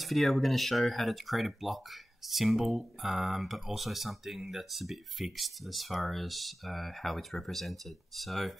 this video, we're going to show how to create a block symbol, um, but also something that's a bit fixed as far as uh, how it's represented. So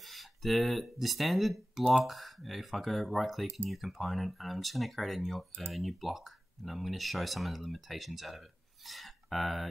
the the standard block, if I go right click new component, and I'm just going to create a new, a new block, and I'm going to show some of the limitations out of it. Uh,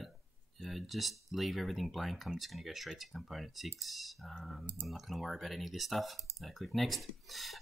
just leave everything blank. I'm just going to go straight to component 6. Um, I'm not going to worry about any of this stuff. Uh, click next.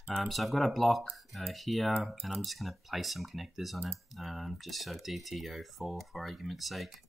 Um, so I've got a block uh, here and I'm just going to place some connectors on it um, just so DT04 for argument's sake.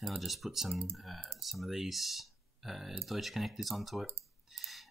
And I'll just put some uh, some of these uh, Deutsch connectors onto it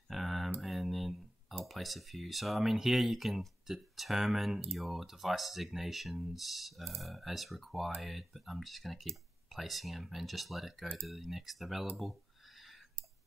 um, and then I'll place a few. So I mean here you can determine your device designations uh, as required, but I'm just going to keep placing them and just let it go to the next available,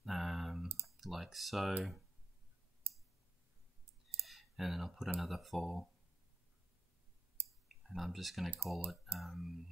um, like so. And then I'll put another four, and I'm just going to call it, um,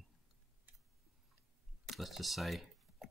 let's just say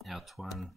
out one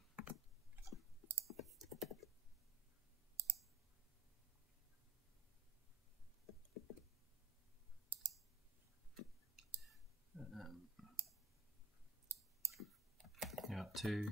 two.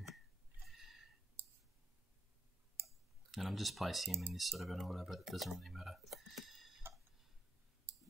And I'm just placing them in this sort of an order, but it doesn't really matter.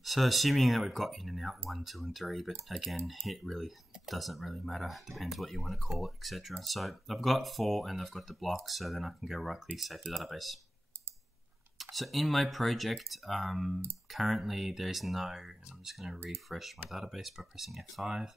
So assuming that we've got in and out one, two, and three, but again, it really doesn't really matter. Depends what you want to call it, etc. So I've got four and I've got the block, so then I can go right click save the database. So in my project, um, currently there's no, and I'm just going to refresh my database by pressing F5.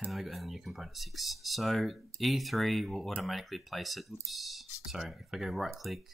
And then we got a new component six. So E3 will automatically place it. Oops, sorry. If I go right click,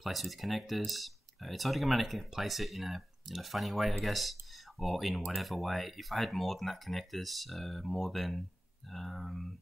place with connectors, uh, it's automatically place it in a in a funny way, I guess, or in whatever way. If I had more than that connectors, uh, more than um,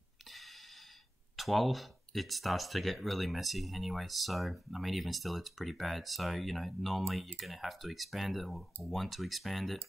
12, it starts to get really messy anyway. So, I mean, even still, it's pretty bad. So, you know, normally you're going to have to expand it or, or want to expand it.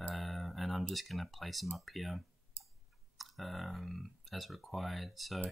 Uh, and I'm just going to place them up here um, as required. So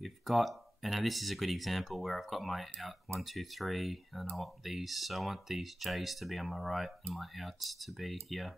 we've got, and now this is a good example where I've got my out one, two, three, and I want these. So I want these J's to be on my right and my outs to be here.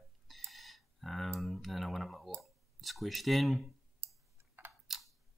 Um, and I want them all squished in.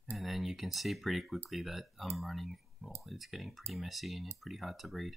And then you can see pretty quickly that I'm running, well, it's getting pretty messy and pretty hard to read.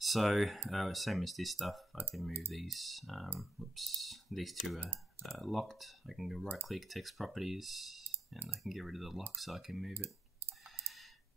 So uh, same as this stuff, I can move these. Um, oops, these two are uh, locked. I can go right click text properties and I can get rid of the lock so I can move it.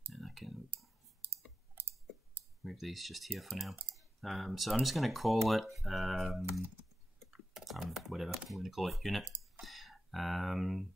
And I can move these just here for now. Um, so I'm just going to call it um, um, whatever. I'm going to call it unit. Um,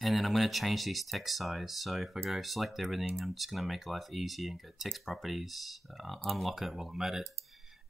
and then I'm going to change these text size. So if I go select everything, I'm just going to make life easy and go text properties, uh, unlock it while I'm at it.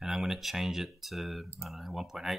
And I'm going to change it to, I don't know, 1.8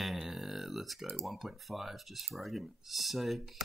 and let's go 1.5 just for argument's sake.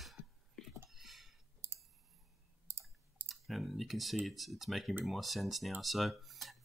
And you can see it's, it's making a bit more sense now. So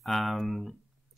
um,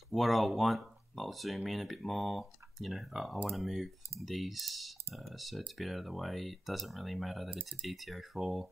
what I'll want, I'll zoom in a bit more. You know, I, I want to move these uh, so it's a bit out of the way. It doesn't really matter that it's a DT04.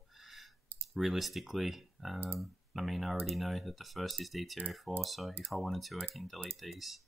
Realistically, um, I mean, I already know that the first is DT04, so if I wanted to, I can delete these.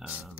Um,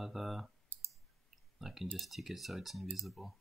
or rather I can just tick it so it's invisible.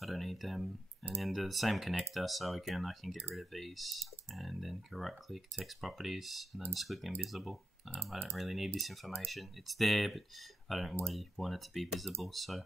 I don't need them. And then the same connector so again I can get rid of these and then go right click text properties and then just click invisible. Um, I don't really need this information. It's there but I don't really want it to be visible. So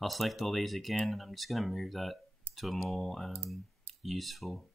I'll select all these again and I'm just going to move that to a more um, useful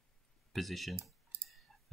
position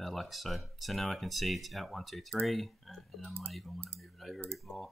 uh, like so. So now I can see it's out one two three uh, and I might even want to move it over a bit more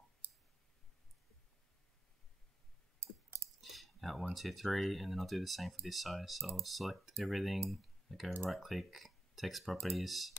out one, two, three, and then I'll do the same for this side. So I'll select everything, I go right click, text properties,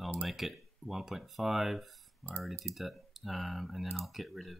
I'll make it 1.5, I already did that, um, and then I'll get rid of,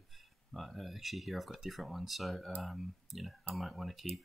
uh, actually here I've got different ones, so um, you know, I might want to keep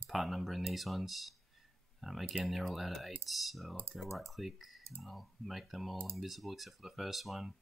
the part number in these ones. Um, again, they're all out of eights, so I'll go right click, and I'll make them all invisible except for the first one.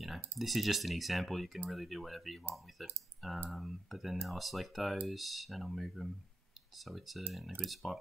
You know, this is just an example. You can really do whatever you want with it. Um, but then I'll select those and I'll move them so it's uh, in a good spot.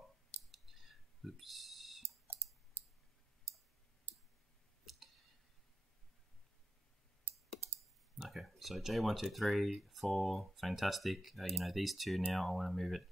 Oops. Okay, so J123, 4, fantastic. Uh, you know, these two now, I want to move it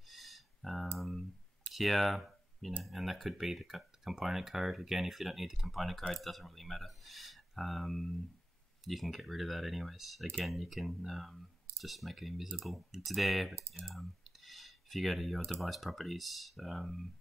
um, here, you know, and that could be the, co the, component code. Again, if you don't need the component code, it doesn't really matter. Um, you can get rid of that anyways. Again, you can um, just make it invisible. It's there, but um, if you go to your device properties, um,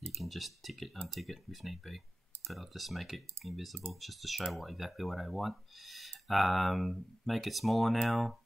you can just tick it, untick it if need be. But I'll just make it invisible just to show what exactly what I want. Um, make it smaller now.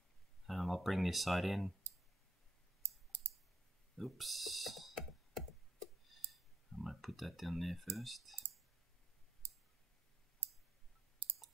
Um, I'll bring this side in. Oops. I might put that down there first.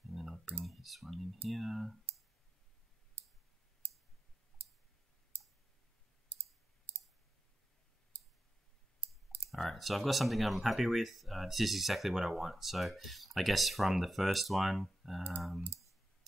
And then I'll bring this one in here. All right, so I've got something I'm happy with. Uh, this is exactly what I want. So I guess from the first one, um,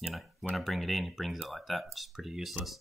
you know, when I bring it in, it brings it like that, which is pretty useless.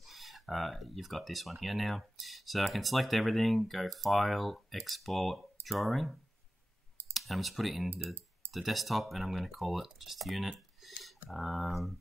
Uh, you've got this one here now. So I can select everything, go File, Export, Drawing. and I'm just put it in the, the desktop and I'm going to call it just unit. Um,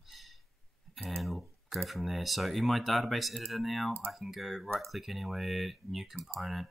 and we'll go from there. So in my database editor now, I can go right click anywhere, new component,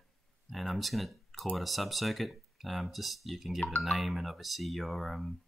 and I'm just going to call it a subcircuit. Um, just you can give it a name and obviously your um,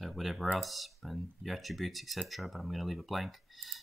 uh, whatever else and your attributes, etc. But I'm going to leave it blank.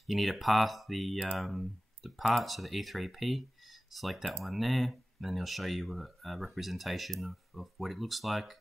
You need to path the um, the part, so the E3P. Select that one there, and then it'll show you a, a representation of, of what it looks like,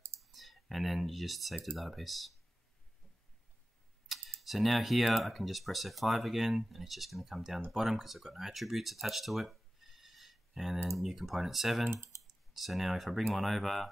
and then you just save the database. So now here I can just press F5 again, and it's just going to come down the bottom because I've got no attributes attached to it. And then new component 7. So now if I bring one over,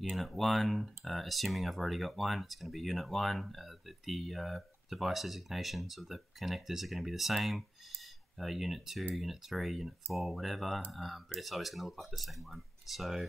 unit one, uh, assuming I've already got one, it's going to be unit one. Uh, the, the uh, device designations of the connectors are going to be the same. Uh, unit two, unit three, unit four, whatever, um, but it's always going to look like the same one. So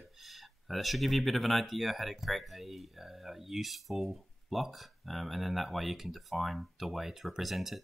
uh, that should give you a bit of an idea how to create a uh, useful block, um, and then that way you can define the way to represent it,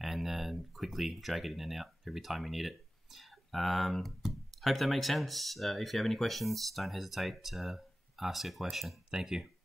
and then quickly drag it in and out every time you need it. Um, hope that makes sense. if you have any questions, don't hesitate to ask a question. Thank you.